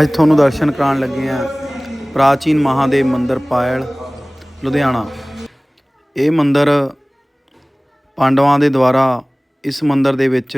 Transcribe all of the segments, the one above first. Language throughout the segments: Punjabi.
ਅੱਜ ਤੁਹਾਨੂੰ ਦਰਸ਼ਨ ਕਰਾਉਣ ਲੱਗੇ ਆ ਪ੍ਰਾਚੀਨ ਮਹਾਦੇਵ ਮੰਦਿਰ ਪਾਇਲ, ਲੁਧਿਆਣਾ। ਇਹ ਮੰਦਿਰ ਪਾਂਡਵਾਂ ਦੇ ਦੁਆਰਾ ਇਸ ਮੰਦਿਰ ਦੇ ਵਿੱਚ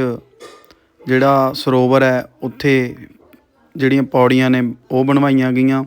ਜਿਹੜਾ ਸਰੋਵਰ ਹੈ, ਉੱਥੇ ਜਿਹੜੀਆਂ ਪੌੜੀਆਂ ਨੇ, ਉਹ ਬਣਵਾਈਆਂ ਗਈਆਂ।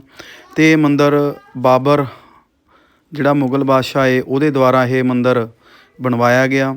ਤੇ ਇਹ ਮੰਦਿਰ ਬਾਬਰ, ਜਿਹੜਾ ਮੁਗਲ ਬਾਦਸ਼ਾਹ ਏ ਉਹਦੇ ਦੁਆਰਾ ਇਹ ਮੰਦਿਰ ਬਣਵਾਇਆ ਗਿਆ।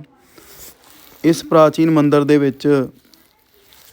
ਇਸ ਪ੍ਰਾਚੀਨ ਮੰਦਿਰ ਦੇ ਵਿੱਚ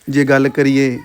ਜੇ ਗੱਲ ਕਰੀਏ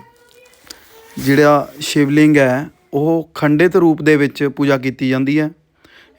ਜਿਹੜਾ ਸ਼ਿਵਲਿੰਗ ਹੈ, ਉਹ ਖੰਡਿਤ ਰੂਪ ਦੇ ਵਿੱਚ ਪੂਜਾ ਕੀਤੀ ਜਾਂਦੀ ਹੈ।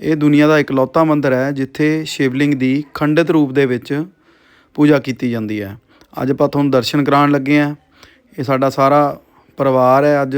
ਇਹ ਦੁਨੀਆ ਦਾ ਇਕਲੌਤਾ ਮੰਦਿਰ ਹੈ, ਜਿੱਥੇ ਸ਼ਿਵਲਿੰਗ ਦੀ ਖੰਡਿਤ ਰੂਪ ਦੇ ਵਿੱਚ ਪੂਜਾ ਕੀਤੀ ਜਾਂਦੀ ਹੈ। ਅੱਜ ਆਪਾਂ ਤੁਹਾਨੂੰ ਦਰਸ਼ਨ ਕਰਾਉਣ ਲੱਗੇ ਆ ਇਹ ਸਾਡਾ ਸਾਰਾ ਪਰਿਵਾਰ ਹੈ ਅੱਜ।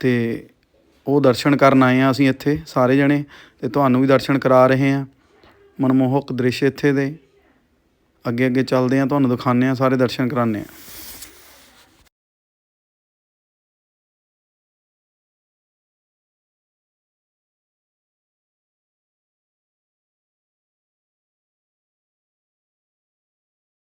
ਤੇ ਉਹ ਦਰਸ਼ਨ ਕਰਨ ਆਏ ਆ ਅਸੀਂ ਇੱਥੇ ਸਾਰੇ ਜਣੇ ਤੇ ਤੁਹਾਨੂੰ ਵੀ ਦਰਸ਼ਨ ਕਰਾ ਰਹੇ ਆ ਮਨਮੋਹਕ ਦ੍ਰਿਸ਼ ਇੱਥੇ ਦੇ। ਅੱਗੇ ਅੱਗੇ ਚੱਲਦੇ ਆ ਤੁਹਾਨੂੰ ਦਿਖਾਉਂਦੇ ਆ ਸਾਰੇ ਦਰਸ਼ਨ ਕਰਾਉਂਦੇ ਆ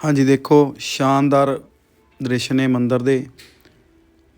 ਹਾਂਜੀ, ਦੇਖੋ, ਸ਼ਾਨਦਾਰ ਦ੍ਰਿਸ਼ ਨੇ ਮੰਦਰ ਦੇ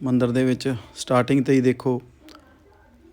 ਮੰਦਰ ਦੇ ਵਿੱਚ ਸਟਾਰਟਿੰਗ ਤੇ ਹੀ ਦੇਖੋ,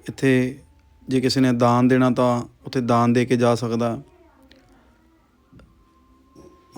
ਇੱਥੇ ਜੇ ਕਿਸੇ ਨੇ ਦਾਨ ਦੇਣਾ ਤਾਂ ਉੱਥੇ ਦਾਨ ਦੇ ਕੇ ਜਾ ਸਕਦਾ।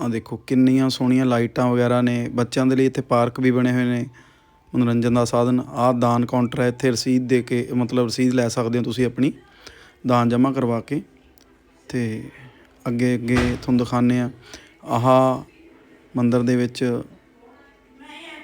ਆ ਦੇਖੋ, ਕਿੰਨੀਆਂ ਸੋਹਣੀਆਂ ਲਾਈਟਾਂ ਵਗੈਰਾ ਨੇ, ਬੱਚਿਆਂ ਦੇ ਲਈ ਇੱਥੇ ਪਾਰਕ ਵੀ ਬਣੇ ਹੋਏ ਨੇ, ਮਨੋਰੰਜਨ ਦਾ ਸਾਧਨ, ਆਹ ਦਾਨ ਕਾਊਂਟਰ ਹੈ, ਇੱਥੇ ਰਸੀਦ ਦੇ ਕੇ, ਮਤਲਬ ਰਸੀਦ ਲੈ ਸਕਦੇ ਹੋ ਤੁਸੀਂ ਆਪਣੀ, ਦਾਨ ਜਮ੍ਹਾਂ ਕਰਵਾ ਕੇ, ਤੇ ਅੱਗੇ ਅੱਗੇ ਤੁਹਾਨੂੰ ਦਿਖਾਉਂਦੇ ਆ ਆਹਾ ਮੰਦਰ ਦੇ ਵਿੱਚ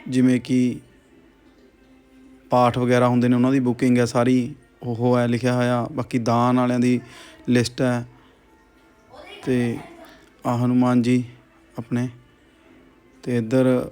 ਜਿਵੇਂ ਕਿ ਪਾਠ ਵਗੈਰਾ ਹੁੰਦੇ ਨੇ, ਉਹਨਾਂ ਦੀ ਬੁਕਿੰਗ ਹੈ ਸਾਰੀ, ਉਹ ਹੈ, ਲਿਖਿਆ ਹੋਇਆ। ਬਾਕੀ ਦਾਨ ਵਾਲਿਆਂ ਦੀ ਲਿਸਟ ਹੈ। ਤੇ ਆ ਹਨੂਮਾਨ ਜੀ ਆਪਣੇ। ਤੇ ਇੱਧਰ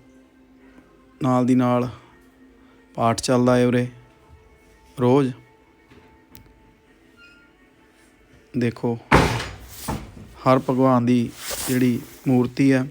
ਨਾਲ ਦੀ ਨਾਲ ਪਾਠ ਚੱਲਦਾ ਹੈ ਉਰੇ, ਰੋਜ਼। ਦੇਖੋ, ਹਰ ਭਗਵਾਨ ਦੀ ਜਿਹੜੀ ਮੂਰਤੀ ਹੈ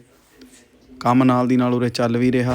ਕੰਮ ਨਾਲ ਦੀ ਨਾਲ ਉਰੇ ਚੱਲ ਵੀ ਰਿਹਾ।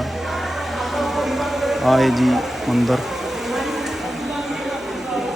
ਆਏ ਜੀ ਮੰਦਰ।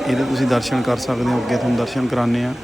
ਇਹਦੇ ਤੁਸੀਂ ਦਰਸ਼ਨ ਕਰ ਸਕਦੇ ਹੋ, ਅੱਗੇ ਤੁਹਾਨੂੰ ਦਰਸ਼ਨ ਕਰਾਉਂਦੇ ਆ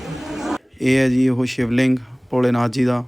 ਇਹ ਹੈ ਜੀ ਉਹ ਸ਼ਿਵਲਿੰਗ ਭੋਲੇਨਾਥ ਜੀ ਦਾ,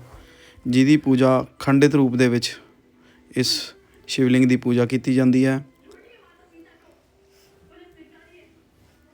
ਜਿਹਦੀ ਪੂਜਾ ਖੰਡਿਤ ਰੂਪ ਦੇ ਵਿੱਚ ਇਸ ਸ਼ਿਵਲਿੰਗ ਦੀ ਪੂਜਾ ਕੀਤੀ ਜਾਂਦੀ ਹੈ।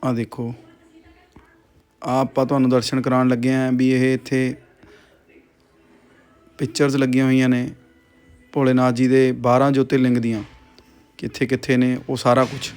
ਆ ਦੇਖੋ। ਆਹ ਆਪਾਂ ਤੁਹਾਨੂੰ ਦਰਸ਼ਨ ਕਰਾਉਣ ਲੱਗੇ ਆਂ ਵੀ ਇਹ ਇੱਥੇ ਪਿਕਚਰਸ ਲੱਗੀਆਂ ਹੋਈਆਂ ਨੇ। ਭੋਲੇਨਾਥ ਜੀ ਦੇ 12 ਜੋਤਿਰਲਿੰਗ ਦੀਆਂ ਕਿੱਥੇ ਕਿੱਥੇ ਨੇ ਉਹ ਸਾਰਾ ਕੁਝ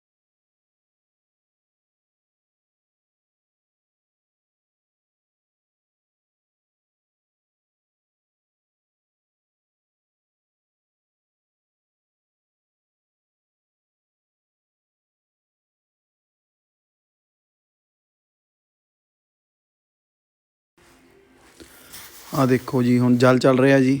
ਆ ਦੇਖੋ ਜੀ, ਹੁਣ ਜਲ ਚੱਲ ਰਿਹਾ ਜੀ,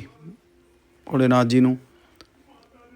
ਭੋਲੇਨਾਥ ਜੀ ਨੂੰ।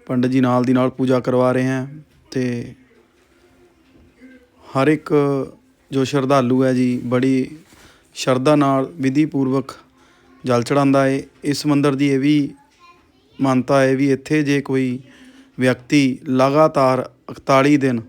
ਪੰਡਤ ਜੀ ਨਾਲ ਦੀ ਨਾਲ ਪੂਜਾ ਕਰਵਾ ਰਹੇ ਹੈ ਤੇ ਹਰ ਇੱਕ ਜੋ ਸ਼ਰਧਾਲੂ ਹੈ ਜੀ, ਬੜੀ ਸ਼ਰਧਾ ਨਾਲ ਵਿਧੀ ਪੂਰਵਕ ਜਲ ਚੜਾਉਂਦਾ ਹੈ ਇਸ ਮੰਦਰ ਦੀ ਇਹ ਵੀ ਮਾਨਤਾ ਹੈ ਵੀ ਇੱਥੇ ਜੇ ਕੋਈ ਵਿਅਕਤੀ ਲਗਾਤਾਰ 41 ਦਿਨ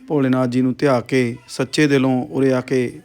ਭੋਲੇਨਾਥ ਜੀ ਨੂੰ ਧਿਆ ਕੇ, ਸੱਚੇ ਦਿਲੋਂ ਉਰੇ ਆ ਕੇ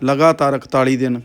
ਲਗਾਤਾਰ 41 ਦਿਨ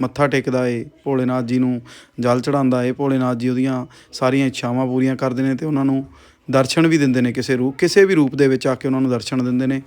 ਮੱਥਾ ਟੇਕਦਾ ਏ, ਭੋਲੇਨਾਥ ਜੀ ਨੂੰ ਜਲ ਚੜਾਉਂਦਾ ਏ, ਭੋਲੇਨਾਥ ਜੀ ਉਹਦੀਆਂ ਸਾਰੀਆਂ ਇੱਛਾਵਾਂ ਪੂਰੀਆਂ ਕਰਦੇ ਨੇ ਤੇ ਉਹਨਾਂ ਨੂੰ ਦਰਸ਼ਨ ਵੀ ਦਿੰਦੇ ਨੇ ਕਿਸੇ ਰੂਪ, ਕਿਸੇ ਵੀ ਰੂਪ ਦੇ ਵਿੱਚ ਆ ਕੇ ਉਹਨਾਂ ਨੂੰ ਦਰਸ਼ਨ ਦਿੰਦੇ ਨੇ।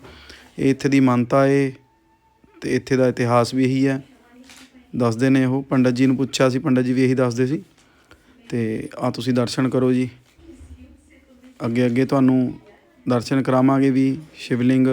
ਇਹ ਇੱਥੇ ਦੀ ਮਾਨਤਾ ਏ ਤੇ ਇੱਥੇ ਦਾ ਇਤਿਹਾਸ ਵੀ ਇਹੀ ਹੈ। ਦੱਸਦੇ ਨੇ ਉਹ, ਪੰਡਤ ਜੀ ਨੂੰ ਪੁੱਛਿਆ ਸੀ, ਪੰਡਤ ਜੀ ਵੀ ਇਹੀ ਦੱਸਦੇ ਸੀ। ਤੇ ਆ ਤੁਸੀਂ ਦਰਸ਼ਨ ਕਰੋ ਜੀ। ਅੱਗੇ ਅੱਗੇ ਤੁਹਾਨੂੰ ਦਰਸ਼ਨ ਕਰਾਵਾਂਗੇ ਵੀ ਸ਼ਿਵਲਿੰਗ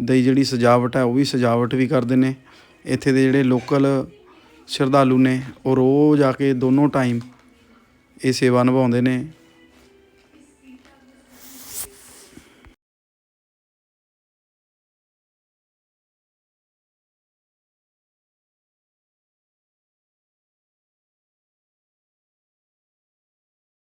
ਦੀ ਜਿਹੜੀ ਸਜਾਵਟ ਹੈ, ਉਹ ਵੀ ਸਜਾਵਟ ਵੀ ਕਰਦੇ ਨੇ। ਇੱਥੇ ਦੇ ਜਿਹੜੇ ਲੋਕਲ ਸ਼ਰਧਾਲੂ ਨੇ ਉਹ ਰੋਜ਼ ਆ ਕੇ ਦੋਨੋਂ ਟਾਈਮ ਇਹ ਸੇਵਾ ਨਿਭਾਉਂਦੇ ਨੇ।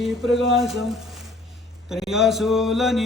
प्रकाशम् त्रयाशूलनिर्मूलनं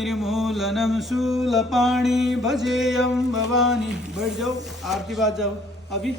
शूलपाणि भजेयं भवानी बैठ जाओ आरती बात जाओ अभी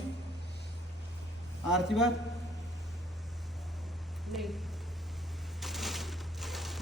आरती बात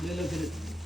ले लो फिर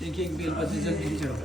एक एक बेल पत्ती जल्दी चढ़ाओ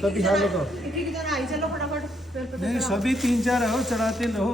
सभी हाल लगाओ एक एक जन आई चलो फटाफट फिर पे नहीं सभी तीन चार रहो चढ़ाते रहो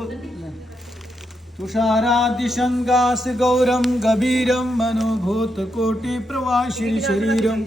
तुषारादिशङ्गास गौरं गभीरं मनोभूतकोटि प्रवासि शरीरं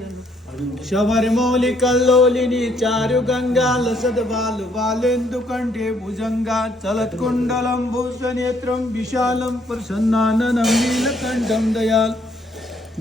शबरमौलिकल्लोलिनी चारुगङ्गालसद्बालु बालेन्दुकण्ठे भुजङ्गा चलत्कुण्डलं भूषनेत्रं विशालं प्रसन्नाननं नीलकण्ठं दयाल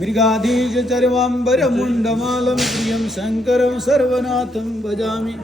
मृगाधीश चर्वाम्बरमुण्डमालं प्रियं शङ्करं सर्वनाथं भजामि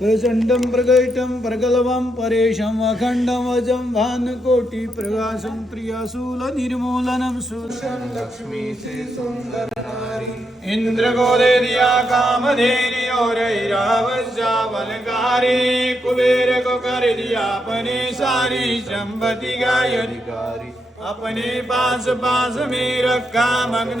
प्रचण्डं प्रगैटं प्रगल्भं परेशम् अखण्डम् अजं भानुकोटिप्रकाशं प्रियशूलनिर्मूलनं सुरं लक्ष्मी से सुन्दर नारी इन्द्रगोदेरिया कामधेरियोरैरावजावलकारी कुबेर को कर दिया अपने सारी संपत्ति गायकारी अपने पास पास में रखा मग्न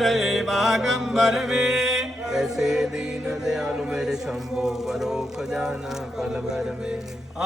रहे बागंबर में कैसे दीन दयालु मेरे शंभो करो खजाना पल भर में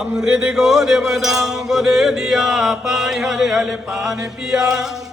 अमृत को देवताओं को दे दिया पाए हले हले पान पिया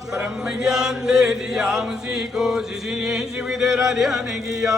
ब्रह्म ज्ञान दे दिया उसी को जिसने शिव तेरा ध्यान किया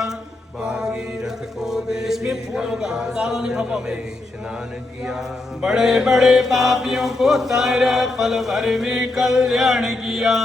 भागीरथ को दे इसमें फूल होगा, दाना नहीं फंपा में स्नान किया बड़े बड़े पापियों को तार पल भर में कल्याण किया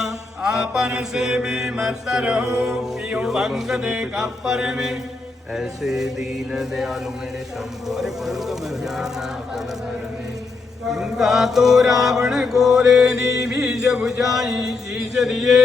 आपन से में मत रहो पियो भंग दे पर में ऐसे दीन दयालु मेरे शंभो करो खजाना पल भर में उनका तो रावण को रे दी बीज बुझाई शीश दिए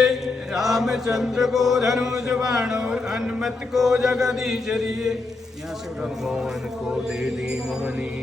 रामचंद्र को धनुष बाण और हनुमत को जगदीश दिए यहाँ से उठाओ। मोहन को दे दी मोहनी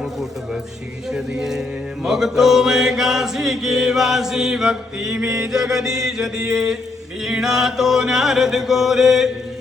और मुकुट बख्शीश दिए मुक्तो में काशी की वासी भक्ति में जगदीश दिए वीणा तो नारद को दे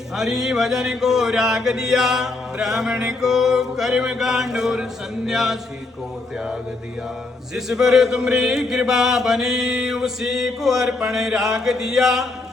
हरि भजन को राग दिया ब्राह्मण को कर्म कांड और संन्यासी किसी को त्याग दिया जिस पर तुम्हारी कृपा बनी उसी को अर्पण राग दिया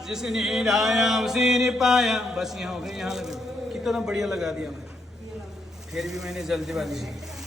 जिसने राया उसी ने पाया बस यहाँ हो गए यहाँ लगा कितना बढ़िया लगा दिया मैं फिर भी मैंने जल्दीबाजी की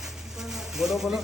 बोलो बोलो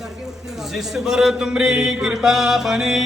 जिस पर तुम्हारी कृपा बनी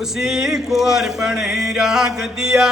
उसी को अर्पण राग दिया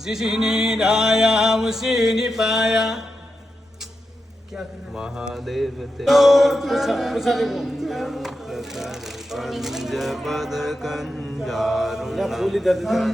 जिसने राया उसी ने पाया क्या करना महादेव ते तो पूछा पूछा देखो कंज पद या कंजारुण फूल इधर इधर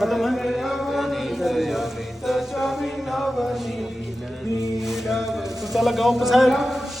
खत्म है अमित स्वामी तो चला गाँव पसार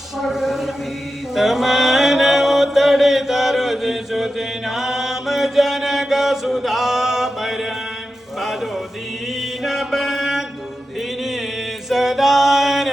તમને ઉતડી તરોજ સુધી નામ જનક સુધા ભરણ બાજો દીન બેન દિની સદાન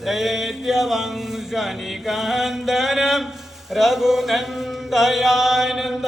દૈત્ય વંશનિ કંદન રઘુનંદયાનંદ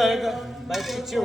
ભાઈ શિવ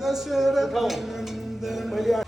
દશરથ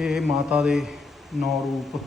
ਇਹ ਮਾਤਾ ਦੇ ਨੌ ਰੂਪ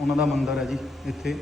ਉਹਨਾਂ ਦਾ ਮੰਦਿਰ ਹੈ ਜੀ ਇੱਥੇ।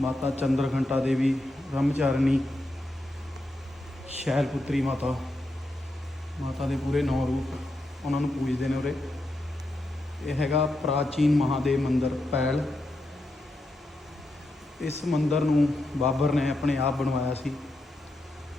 ਮਾਤਾ ਚੰਦਰਘੰਟਾ ਦੇਵੀ ਬ੍ਰਹਮਚਾਰਿਣੀ ਸ਼ੈਲ ਪੁੱਤਰੀ ਮਾਤਾ। ਮਾਤਾ ਦੇ ਪੂਰੇ ਨੌ ਰੂਪ ਉਹਨਾਂ ਨੂੰ ਪੂਜਦੇ ਨੇ ਉਰੇ। ਇਹ ਹੈਗਾ ਪ੍ਰਾਚੀਨ ਮਹਾਦੇਵ ਮੰਦਿਰ ਪੈਲ। ਇਸ ਮੰਦਿਰ ਨੂੰ ਬਾਬਰ ਨੇ ਆਪਣੇ ਆਪ ਬਣਵਾਇਆ ਸੀ।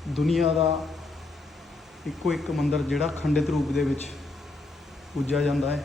ਦੁਨੀਆ ਦਾ ਇੱਕੋ ਇੱਕ ਮੰਦਿਰ ਜਿਹੜਾ ਖੰਡਿਤ ਰੂਪ ਦੇ ਵਿੱਚ ਪੂਜਿਆ ਜਾਂਦਾ ਹੈ।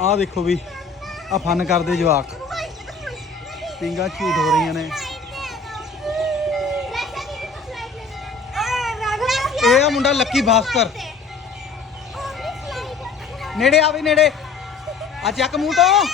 ਆਹ ਦੇਖੋ ਵੀ ਆ ਫਨ ਕਰਦੇ ਜਵਾਕ। ਪਿੰਗਾ ਝੂਠ ਹੋ ਰਹੀਆਂ ਨੇ। ਇਹ ਆ ਮੁੰਡਾ ਲੱਕੀ ਭਾਸਕਰ। ਨੇੜੇ ਆਵੇ ਨੇੜੇ। ਆ ਚੱਕ ਮੂੰਹ ਤੋਂ।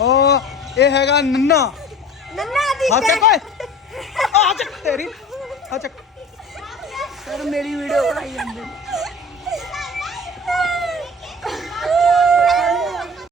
ਉਹ, ਇਹ ਹੈਗਾ ਨੰਨਾ। ਆ ਚੱਕ ਓਏ। ਆ ਚੱਕ ਤੇਰੀ। ਆ ਚੱਕ। ਸਰ ਮੇਰੀ ਵੀਡੀਓ ਬਣਾਈ ਜਾਂਦੇ ਨੇ।